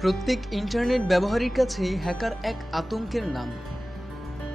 প্রত্যেক ইন্টারনেট ব্যবহারীর কাছেই হ্যাকার এক আতঙ্কের নাম।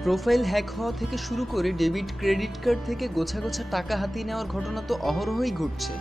প্রোফাইল হ্যাক হওয়া থেকে শুরু করে ডেবিট, ক্রেডিট কার্ড থেকে গোছা গোছা টাকা হাতিয়ে নেওয়ার ঘটনা তো অহরহই ঘটছে।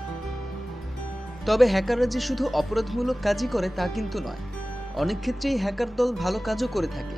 তবে হ্যাকাররা যে শুধু অপরাধমূলক কাজই করে তা কিন্তু নয়। অনেক ক্ষেত্রেই হ্যাকার দল ভালো কাজও করে থাকে।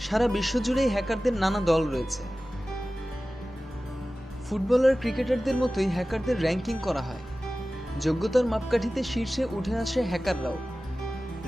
সারা বিশ্বজুড়েই হ্যাকারদের নানা দল রয়েছে। ফুটবলার, ক্রিকেটারদের মতোই হ্যাকারদের র্যাঙ্কিং করা হয়। যোগ্যতার মাপকাঠিতে শীর্ষে উঠে আসে হ্যাকাররাও।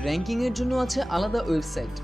র্যাঙ্কিংয়ের জন্য আছে আলাদা ওয়েবসাইট।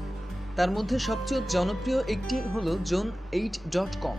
তার মধ্যে সবচেয়ে জনপ্রিয় একটি হলো জোন এইট ডট কম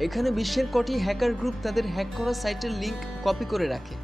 এখানে বিশ্বের কটি হ্যাকার গ্রুপ তাদের হ্যাক করা সাইটের লিংক কপি করে রাখে।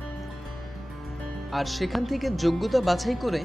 আর সেখান থেকে যোগ্যতা বাছাই করে,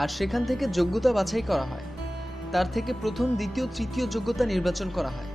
আর সেখান থেকে যোগ্যতা বাছাই করা হয়। তার থেকে প্রথম, দ্বিতীয়, তৃতীয় যোগ্যতা নির্বাচন করা হয়।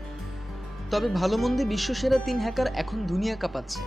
তবে ভালো মন্দে বিশ্বসেরা তিন হ্যাকার এখন দুনিয়া কাঁপাচ্ছে।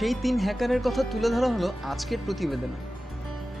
সেই তিন হ্যাকারের কথা তুলে ধরা হলো আজকের প্রতিবেদনে।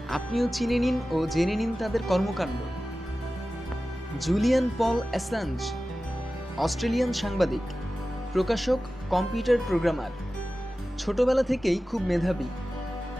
আপনিও চিনে নিন ও জেনে নিন তাদের কর্মকাণ্ড। জুলিয়ান পল অ্যাসাঞ্জ অস্ট্রেলিয়ান সাংবাদিক, প্রকাশক, কম্পিউটার প্রোগ্রামার। ছোটবেলা থেকেই খুব মেধাবী।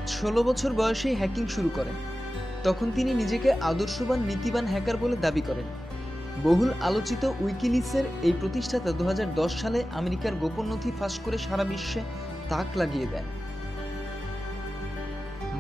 ষোলো বছর বয়সেই হ্যাকিং শুরু করেন। তখন তিনি নিজেকে আদর্শবান, নীতিবান হ্যাকার বলে দাবি করেন। বহুল আলোচিত উইকিলিসের এই প্রতিষ্ঠাতা দু হাজার দশ সালে আমেরিকার গোপন নথি ফাঁস করে সারা বিশ্বে তাক লাগিয়ে দেন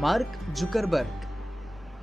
মার্ক জুকারবার্গ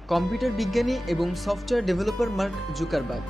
কম্পিউটার বিজ্ঞানী এবং সফটওয়্যার ডেভেলপার মার্ক জুকারবার্গ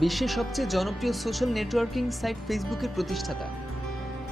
বিশ্বের সবচেয়ে জনপ্রিয় সোশ্যাল নেটওয়ার্কিং সাইট ফেসবুকের প্রতিষ্ঠাতা।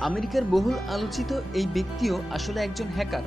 আমেরিকার বহুল আলোচিত এই ব্যক্তিও আসলে একজন হ্যাকার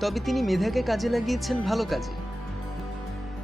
তবে তিনি মেধাকে কাজে লাগিয়েছেন ভালো কাজে।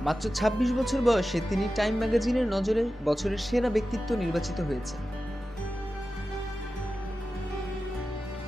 মাত্র ২৬ বছর বয়সে তিনি টাইম ম্যাগাজিনের নজরে বছরের সেরা ব্যক্তিত্ব নির্বাচিত হয়েছেন।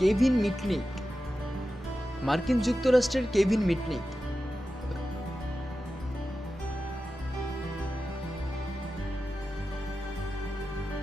কেভিন মিটনিক মার্কিন যুক্তরাষ্ট্রের কেভিন মিটনিক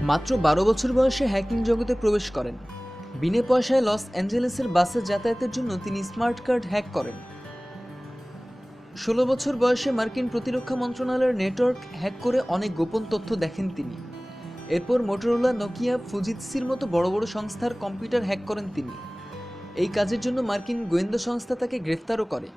মাত্র বারো বছর বয়সে হ্যাকিং জগতে প্রবেশ করেন। বিনে পয়সায় লস অ্যাঞ্জেলেসের বাসে যাতায়াতের জন্য তিনি স্মার্ট কার্ড হ্যাক করেন। ষোলো বছর বয়সে মার্কিন প্রতিরক্ষা মন্ত্রণালয়ের নেটওয়ার্ক হ্যাক করে অনেক গোপন তথ্য দেখেন তিনি। এরপর মোটরোলা, নোকিয়া, ফুজিৎসির মতো বড় বড় সংস্থার কম্পিউটার হ্যাক করেন তিনি। এই কাজের জন্য মার্কিন গোয়েন্দা সংস্থা তাকে গ্রেফতারও করে।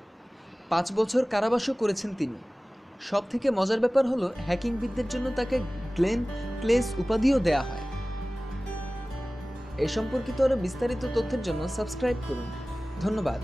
পাঁচ বছর কারাবাসও করেছেন তিনি। সব থেকে মজার ব্যাপার হলো হ্যাকিং বিদ্যের জন্য তাকে গ্লেন ক্লেস উপাধিও দেয়া হয়। এ সম্পর্কিত আরও বিস্তারিত তথ্যের জন্য সাবস্ক্রাইব করুন। ধন্যবাদ।